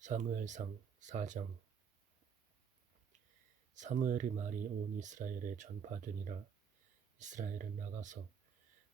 사무엘상 4장. 사무엘이 말이 온 이스라엘에 전파되니라. 이스라엘은 나가서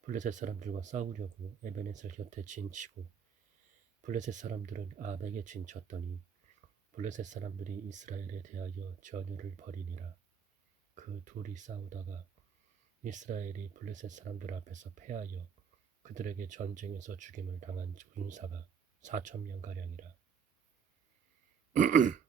블레셋 사람들과 싸우려고 에베넷을 곁에 진치고 블레셋 사람들은 아벡에 진쳤더니 블레셋 사람들이 이스라엘에 대하여 전율을 벌이니라. 그 둘이 싸우다가 이스라엘이 블레셋 사람들 앞에서 패하여 그들에게 전쟁에서 죽임을 당한 군사가 사천 명 가량이라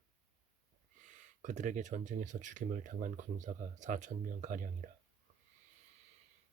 그들에게 전쟁에서 죽임을 당한 군사가 사천 명 가량이라.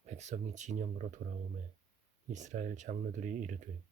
백성이 진영으로 돌아오매 이스라엘 장로들이 이르되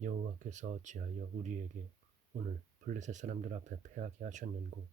여호와께서 어찌하여 우리에게 오늘 블레셋 사람들 앞에 패하게 하셨는고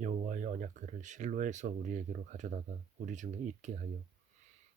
여호와의 언약궤를 실로에서 우리에게로 가져다가 우리 중에 있게 하여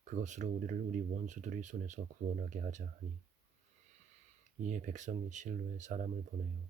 그것으로 우리를 우리 원수들의 손에서 구원하게 하자 하니 이에 백성이 실로에 사람을 보내어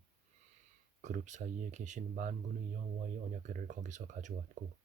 그룹 사이에 계신 만군의 여호와의 언약궤를 거기서 가져왔고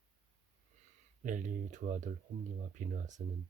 엘리의 두 아들 홈니와 비느하스는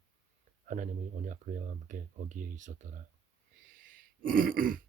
하나님의 언약궤와 함께 거기에 있었더라.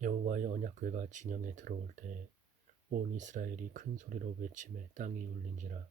여호와의 언약궤가 진영에 들어올 때에 온 이스라엘이 큰 소리로 외침에 땅이 울린지라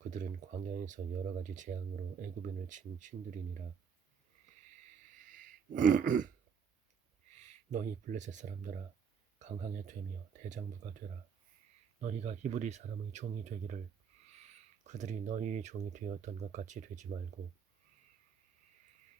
그들은 광야에서 여러 가지 재앙으로 애굽인을 친 신들이니라. 너희 블레셋 사람들아 강하게 되며 대장부가 되라. 너희가 히브리 사람의 종이 되기를 그들이 너희의 종이 되었던 것 같이 되지 말고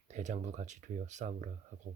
대장부 같이 되어 싸우라 하고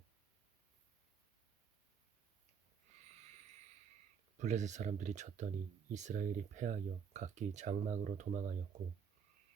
블레셋 사람들이 쳤더니 이스라엘이 패하여 각기 장막으로 도망하였고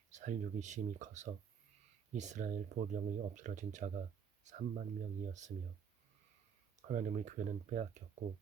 살육이 심히 커서 이스라엘 보병의 엎드러진 자가 3만 명이었으며 하나님의 교회는 빼앗겼고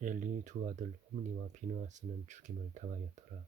엘리의 두 아들 홈니와 비누아스는 죽임을 당하였더라.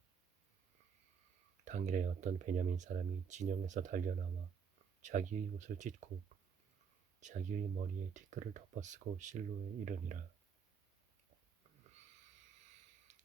당일에 어떤 베냐민 사람이 진영에서 달려나와 자기의 옷을 찢고 자기의 머리에 티끌을 덮어쓰고 실로에 이르니라.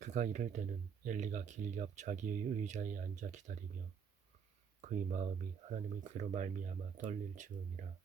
그가 이럴 때는 엘리가 길 옆 자기의 의자에 앉아 기다리며 그의 마음이 하나님의 괴로 말미암아 떨릴 즈음이라.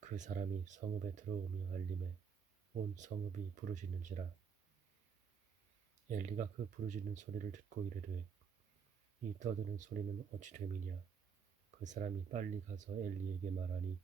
그 사람이 성읍에 들어오며 알림에 온 성읍이 부르짖는지라. 엘리가 그 부르짖는 소리를 듣고 이르되 이 떠드는 소리는 어찌 됨이냐. 그 사람이 빨리 가서 엘리에게 말하니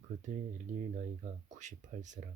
그때 엘리의 나이가 98세라.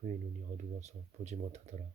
그의 눈이 어두워서 보지 못하더라.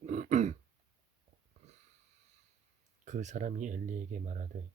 그 사람이 엘리에게 말하되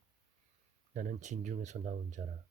나는 진중에서 나온 자라.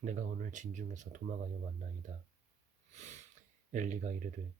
내가 오늘 진중에서 도망하여 왔나이다. 엘리가 이르되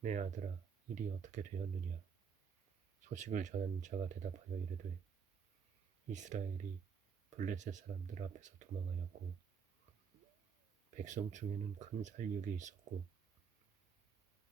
내 아들아 일이 어떻게 되었느냐. 소식을 전하는 자가 대답하여 이르되 이스라엘이 블레셋 사람들 앞에서 도망하였고 백성 중에는 큰 살육이 있었고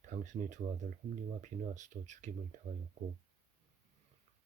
당신의 두 아들 홈리와 비누아스도 죽임을 당하였고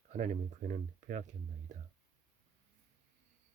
하나님의 괴는 빼앗겼나이다.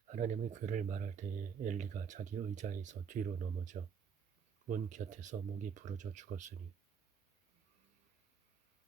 하나님의 괴를 말할 때에 엘리가 자기 의자에서 뒤로 넘어져 문 곁에서 목이 부러져 죽었으니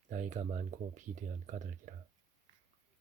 나이가 많고 비대한 까닭이라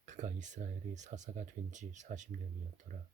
그가 이스라엘의 사사가 된 지 40년이었더라.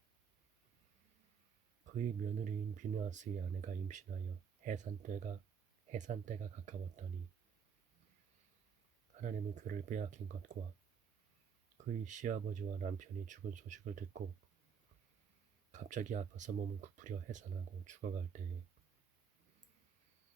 그의 며느리인 비누아스의 아내가 임신하여 해산 때가 해산 때가 가까웠더니 하나님의 그를 빼앗긴 것과 그의 시아버지와 남편이 죽은 소식을 듣고 갑자기 아파서 몸을 굽으려 해산하고 죽어갈 때에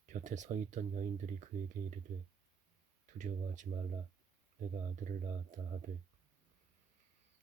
곁에 서 있던 여인들이 그에게 이르되 두려워하지 말라. 내가 아들을 낳았다 하되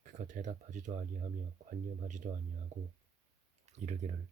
그가 대답하지도 아니하며 관념하지도 아니하고 이르기를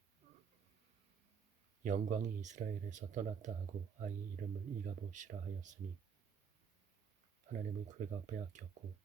영광이 이스라엘에서 떠났다 하고 아이 이름을 이가봇이라 하였으니 하나님의 괴가 빼앗겼고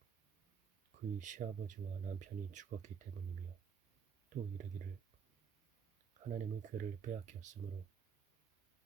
그의 시아버지와 남편이 죽었기 때문이며 또 이르기를 하나님의 괴를 빼앗겼으므로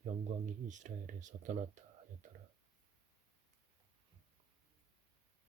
영광이 이스라엘에서 떠났다 하였더라.